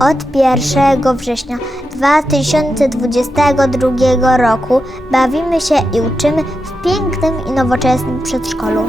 Od 1 września 2022 roku bawimy się i uczymy w pięknym i nowoczesnym przedszkolu.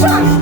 Mam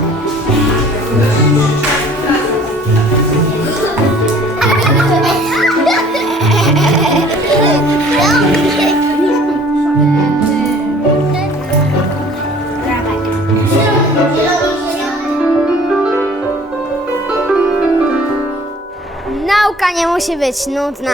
Nauka nie musi być nudna.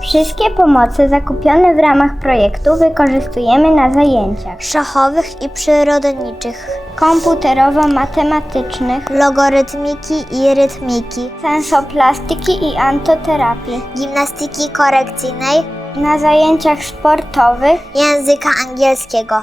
Wszystkie pomoce zakupione w ramach projektu wykorzystujemy na zajęciach Szachowych i przyrodniczych, komputerowo-matematycznych, logorytmiki i rytmiki, sensoplastyki i antoterapii, gimnastyki korekcyjnej, na zajęciach sportowych. języka angielskiego.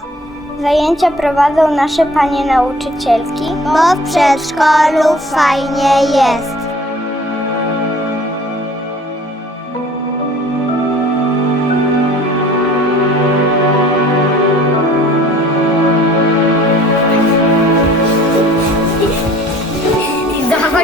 Zajęcia prowadzą nasze panie nauczycielki, Bo w przedszkolu fajnie jest.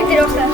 Trochę.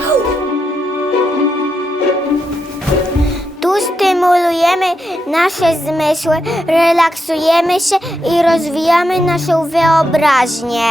Tu stymulujemy nasze zmysły, relaksujemy się i rozwijamy naszą wyobraźnię.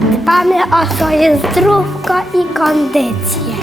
Dbamy o swoje zdrówko i kondycję.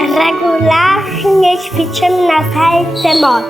Regularnie ćwiczymy na salce moc.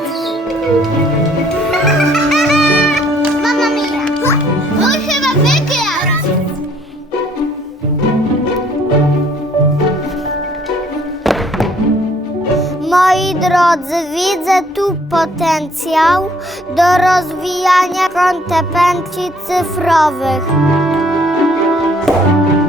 Drodzy, widzę tu potencjał do rozwijania kompetencji cyfrowych.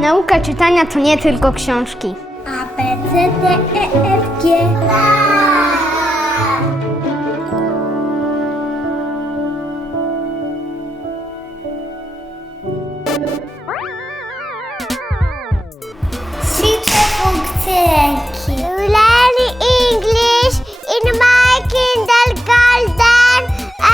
Nauka czytania to nie tylko książki. A, B, C, D, E, F, G.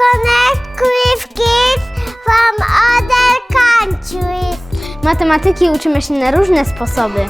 connect with kids from other countries. Matematyki uczymy się na różne sposoby.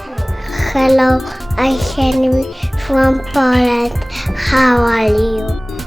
Hello, I'm Henry from Poland. How are you?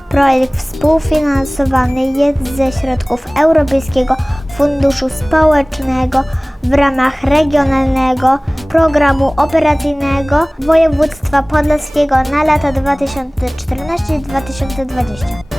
Projekt współfinansowany jest ze środków Europejskiego Funduszu Społecznego w ramach regionalnego programu operacyjnego województwa podlaskiego na lata 2014-2020.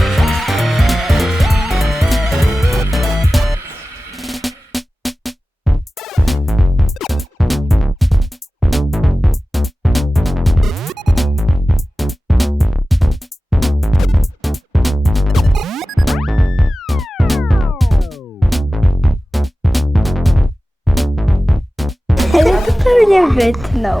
Pewnie wytnął.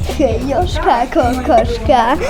Joszka, kokoszka.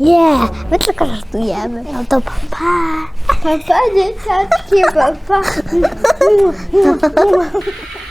Nie, my tylko żartujemy. No to papa. Papa, dzieciaczki, papa.